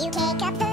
you take up the